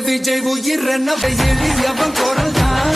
விஜய் உயிர் எளியவன் குரல் தான்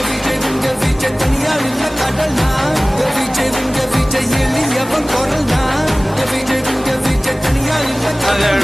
விஜய் உங்க விஜய் தனியால் இல்ல கடல் தான் விஜய் உங்க விஜய் எளியவன் குரல் தான் விஜய் உங்க விஜய் தனியால் இல்ல கடல்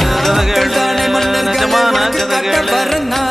தான் உனக்கு கட்ட வரனா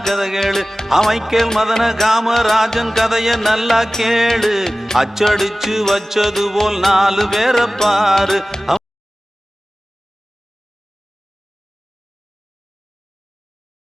கதை கேளு அமைக்கேல் மதன காமராஜன் கதைய நல்லா கேளு. அச்சடிச்சு வச்சது போல் நாலு பேரை பாரு.